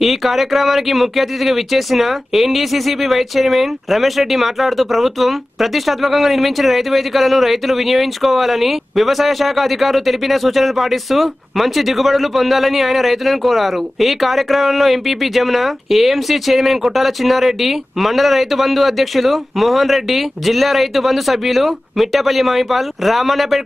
ఈ కార్యక్రమానికి ముఖ్య అతిథిగా విచ్చేసిన NDCCP vice chairman Ramesh Reddy మాట్లాడుతూ ప్రభుత్వం ప్రతిష్టాత్మకంగా నిర్మించిన రైతు వేదికలను రైతులు వినియోగించుకోవాలని వ్యవసాయ శాఖ అధికారులు తెలిపిన సూచనలు పాటిస్తూ మంచి దిగుబడులు పొందాలని ఆయన రైతులను కోరారు. ఈ కార్యక్రమంలో ఎంపీపీ జమున ఏఎంసీ చైర్మన్ కొట్టాల చిన్నారెడ్డి మండల రైతు బంధు అధ్యక్షులు మోహన్ రెడ్డి జిల్లా రైతు బంధు సభ్యులు మిట్టపల్లి మాయిపాల్ రామన్నపేట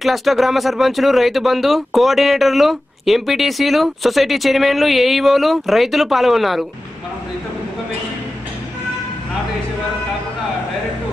క్లస్టర్ గ్రామ సర్పంచులు రైతు బంధు కోఆర్డినేటర్లు ఎంపీటీసీలు సొసైటీ చైర్మన్లు ఏఈఓలు రైతులు పాల్గొన్నారు. మనం ఇంతకు ముఖం వేసి కాకుండా డైరెక్ట్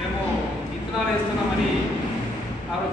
మేము విత్తనాలు వేస్తున్నామని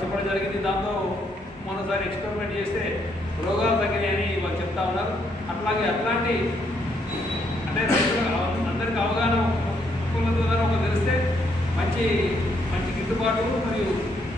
చెప్పడం జరిగింది. దాంతో మొన్నసారి ఎక్స్పెరిమెంట్ చేస్తే రోగాలు తగ్గినాయని వాళ్ళు చెప్తా ఉన్నారు. అట్లాగే అట్లాంటి అంటే రైతులకు అవ- అందరికీ అవగాహన హక్కుల ద్వారా ఒక తెలిస్తే మంచి మంచి గిట్టుబాటు మరియు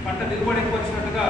పంట దిగుబడి ఎక్కువ వచ్చినట్టుగా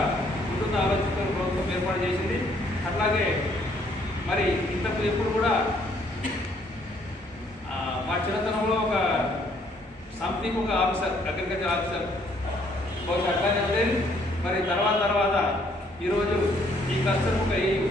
ఉంటుంది ఆలోచన. ఏర్పాటు చేసింది. అట్లాగే మరి ఇంతకు ఎప్పుడు కూడా మా చిన్నతనంలో ఒక సంథింగ్ ఒక ఆఫీసర్ అగ్రికల్చర్ ఆఫీసర్ బహుశా అట్లానే ఉండేది మరి తర్వాత తర్వాత ఈరోజు ఈ క్లస్టర్ ఒక ఏయు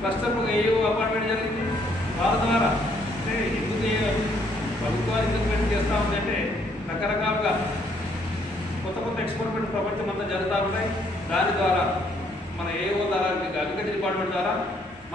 క్లస్టర్ ఒక ఏయు అపాయింట్మెంట్ జరిగింది. వాళ్ళ ద్వారా. అంటే ఎందుకు ఏ- ప్రభుత్వాలు ఎందుకు పెట్టి చేస్తూ ఉందంటే రకరకాలుగా కొత్త కొత్త ఎక్స్పెరిమెంట్ ప్రపంచం అంతా జరుగుతూ ఉన్నాయి. దాని ద్వారా మన ఏఓ ద్వారా అగ్రికల్చర్ డిపార్ట్మెంట్ ద్వారా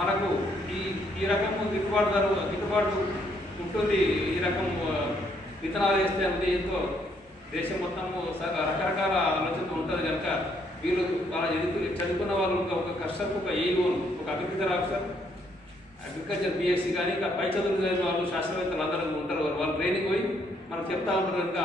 మనకు ఈ ఈ రకం గిట్టుబాటు ధర గిట్టుబాటు ఉంటుంది. ఈ రకం విత్తనాలు వేస్తే అది ఎంతో దేశం మొత్తము రకరకాల ఆలోచనలు ఉంటుంది కనుక వీళ్ళు వాళ్ళ చదువుకు చదువుకున్న వాళ్ళు ఒక ఒక కష్టం ఒక ఏఓ ఒక అగ్రికల్చర్ ఆఫీసర్ అగ్రికల్చర్ బీఎస్సీ కానీ ఇంకా పై చదువులు చదివిన వాళ్ళు శాస్త్రవేత్తలు అందరూ ఉంటారు. వాళ్ళు వాళ్ళు ట్రైనింగ్ పోయి మనకు చెప్తా ఉంటారు కనుక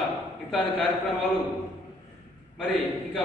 ఇట్లాంటి కార్యక్రమాలు మరి ఇంకా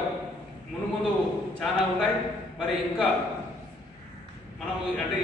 ముందు చాలా ఉన్నాయి మరి ఇంకా మనం అంటే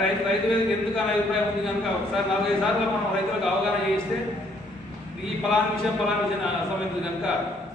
రైతు రైతు వేదిక ఎందుకు అనే అభిప్రాయం ఉంది కనుక ఒకసారి నాలుగైదు సార్లు మనం రైతులకు అవగాహన చేస్తే ఈ ఫలాని విషయం ఫలాని విషయం అర్థమైంది కనుక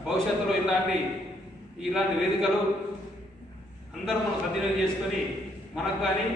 భవిష్యత్తులో ఇలాంటి ఇలాంటి వేదికలు అందరూ మనం సద్వినియోగం చేసుకొని మనకు కానీ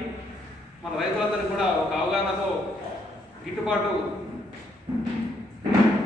మన రైతులందరికీ కూడా ఒక అవగాహనతో గిట్టుబాటు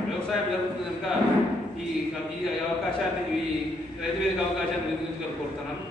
వ్యవసాయం జరుగుతుంది కనుక ఈ ఈ